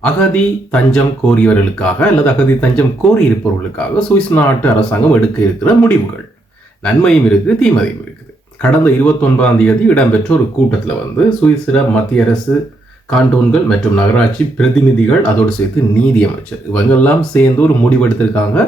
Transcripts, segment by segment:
அகதி தஞ்சம் கோரியவர்களுக்காக அல்லது அகதி தஞ்சம் கோரி இருப்பவர்களுக்காக சுவிஸ் நாட்டு அரசாங்கம் எடுக்க இருக்கிற முடிவுகள். நன்மையும் இருக்குது தீமதியும் இருக்குது. கடந்த இருபத்தொன்பதாம் தேதி இடம்பெற்ற ஒரு கூட்டத்தில் வந்து சுவிசிர மத்திய அரசு கான்டோன்கள் மற்றும் நகராட்சி பிரதிநிதிகள் அதோடு சேர்த்து நீதி அமைச்சர். இவங்கெல்லாம் சேர்ந்து ஒரு முடிவெடுத்திருக்காங்க.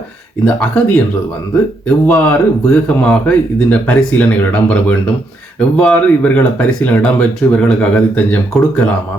இந்த அகதி என்றது வந்து எவ்வாறு வேகமாக இதன் பரிசீலனைகள் இடம்பெற வேண்டும்? எவ்வாறு இவர்களை பரிசீலனை இடம்பெற்று இவர்களுக்கு அகதி தஞ்சம் கொடுக்கலாமா?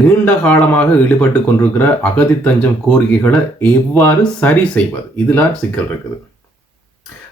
நீண்ட காலமாக ஈடுபட்டு கொண்டிருக்கிற அகதி தஞ்சம் கோரிக்கைகளை எவ்வாறு சரி செய்வது? இதெல்லாம் சிக்கல் இருக்குது.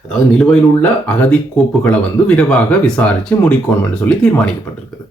அதாவது நிலுவையில் உள்ள அகதி கோப்புகளை வந்து விரைவாக விசாரித்து முடிக்கணும்னு சொல்லி தீர்மானிக்கப்பட்டிருக்குது.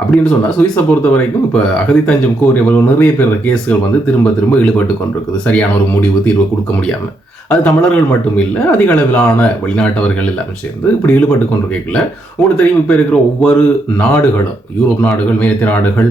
அப்படின்னு சொன்னால் சுவிஸை பொறுத்த வரைக்கும் இப்போ அகதி தஞ்சம் கோரியவர்கள் நிறைய பேர் கேஸுகள் வந்து திரும்ப திரும்ப ஈடுபட்டு கொண்டிருக்குது. சரியான ஒரு முடிவு தீர்வு கொடுக்க முடியாமல் அது தமிழர்கள் மட்டும் இல்லை அதிக அளவிலான வெளிநாட்டவர்கள் எல்லாம் சேர்ந்து இப்படி ஈடுபட்டு கொண்டிருக்கல உங்களுக்கு தெரியும் இப்போ இருக்கிற ஒவ்வொரு நாடுகளும் யூரோப் நாடுகள் மேலத்திய நாடுகள்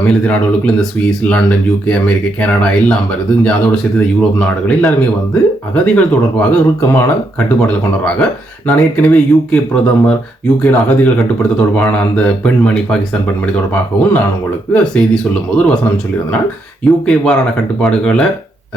மேலத்தி மேலத்திய நாடுகளுக்குள்ள இந்த Swiss London UK America Canada எல்லாம் வருது. இங்கே அதோட சேர்த்து இந்த யூரோப் நாடுகள் எல்லாருமே வந்து அகதிகள் தொடர்பாக இறுக்கமான கட்டுப்பாடுகள் கொண்டுறாங்க நான் ஏற்கனவே யூகே பிரதமர் யூகேல அகதிகள் கட்டுப்படுத்த தொடர்பான அந்த பெண்மணி பாகிஸ்தான் பெண்மணி தொடர்பாகவும் நான் உங்களுக்கு செய்தி சொல்லும்போது ஒரு வசனம் சொல்லியிருந்தேன். யூகே இவ்வாறான கட்டுப்பாடுகளை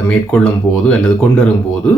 மேற்கொள்ளும் போது அல்லது கொண்டுவரும் போது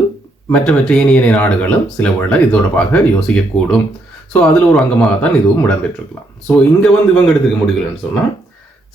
மற்ற மற்ற ஏனைய நாடுகளும் சில வேளை இது தொடர்பாக யோசிக்கக்கூடும். ஸோ அதில் ஒரு அங்கமாகத்தான் இதுவும் இடம்பெற்றிருக்கலாம். ஸோ இங்கே வந்து இவங்க எடுத்துக்க முடியலன்னு சொன்னால்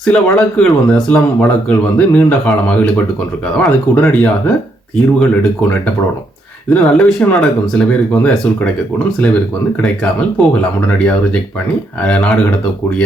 சில வழக்குகள் வந்து அஸ்லாம் வழக்குகள் வந்து நீண்ட காலமாக ஈடுபட்டு கொண்டிருக்காதோ அதுக்கு உடனடியாக தீர்வுகள் எடுக்கணும் எட்டப்படணும். இதில் நல்ல விஷயம் நடக்கும். சில பேருக்கு வந்து அசூல் கிடைக்கக்கூடும் சில பேருக்கு வந்து கிடைக்காமல் போகலாம். உடனடியாக ரிஜெக்ட் பண்ணி நாடு கடத்தக்கூடிய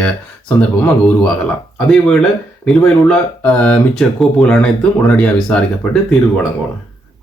சந்தர்ப்பமும் அங்கே உருவாகலாம். அதே வேளை நிலுவையில் உள்ள மிச்ச கோப்புகள் அனைத்தும் உடனடியாக விசாரிக்கப்பட்டு தீர்வு வழங்கணும்.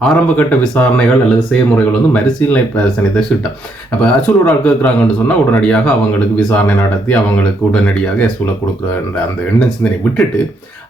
ஆரம்பகட்ட விசாரணைகள் அல்லது செயல்முறைகள் வந்து மறுசீலனை பிரச்சனை சிட்டம் அப்போ அசூல் ஒரு ஆள் கேட்குறாங்கன்னு சொன்னால் உடனடியாக அவங்களுக்கு விசாரணை நடத்தி அவங்களுக்கு உடனடியாக அசூலை கொடுக்குற அந்த எண்ணம் சிந்தனை விட்டுட்டு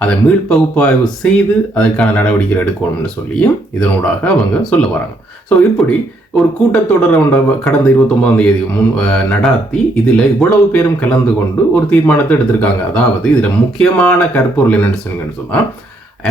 அதை மீள்பகுப்பாய்வு செய்து அதற்கான நடவடிக்கைகள் எடுக்கணும்னு சொல்லியும் இதனூடாக அவங்க சொல்ல வராங்க. ஸோ இப்படி ஒரு கூட்டத்தொடரை கடந்த இருபத்தொன்பதாம் தேதி முன் நடாத்தி இதில் இவ்வளவு பேரும் கலந்து கொண்டு ஒரு தீர்மானத்தை எடுத்திருக்காங்க. அதாவது இதில் முக்கியமான கருப்பொருள் என்னென்னு சொன்னீங்கன்னு சொன்னால்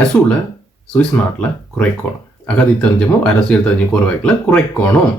அசூலை சுவிஸ் நாட்டில் குறைக்கணும். அகதி தஞ்சமும் அரசியல் தஞ்சம் கோர்வைகளை குறைக்கணும்.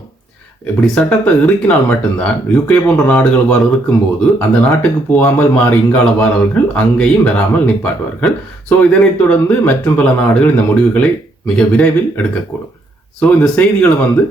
இப்படி சட்டத்தை இறுக்கினால் மட்டும்தான் யூகே போன்ற நாடுகள் வார் இருக்கும்போது அந்த நாட்டுக்கு போகாமல் மாறி இங்கால வாரவர்கள் அங்கேயும் வராமல் நிப்பாட்டுவார்கள் ஸோ இதனைத் தொடர்ந்து மற்றும் பல நாடுகள் இந்த முடிவுகளை மிக விரைவில் எடுக்கக்கூடும். ஸோ இந்த செய்திகளை வந்து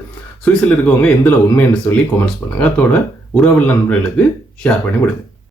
சுவிஸில் இருக்கவங்க எந்தில் உண்மை என்று சொல்லி கமெண்ட்ஸ் பண்ணுங்கள் அதோட உறவில் நண்பர்களுக்கு ஷேர் பண்ணி விடுங்க.